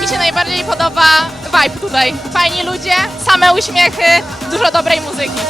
Mi się najbardziej podoba vibe tutaj. Fajni ludzie, same uśmiechy, dużo dobrej muzyki.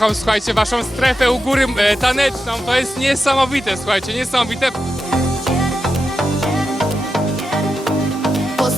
Kocham, słuchajcie, waszą strefę u góry e, taneczną. To jest niesamowite, słuchajcie, niesamowite.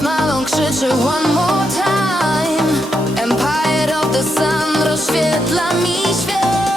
Malone krzyczy one more time Empire of the Sun rozświetla mi świat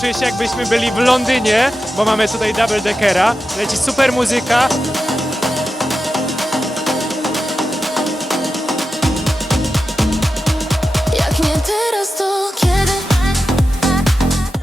Czuję się jakbyśmy byli w Londynie, bo mamy tutaj double deckera. Leci super muzyka.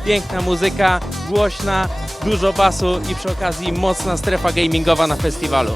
Piękna muzyka, głośna, dużo basu i przy okazji mocna strefa gamingowa na festiwalu.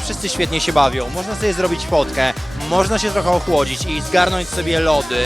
Wszyscy świetnie się bawią. Można sobie zrobić fotkę, można się trochę ochłodzić i zgarnąć sobie lody.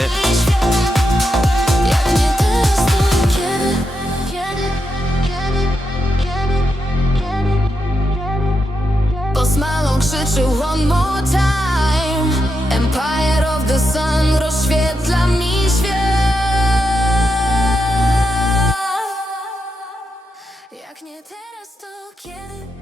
Jak nie teraz, to kiedy?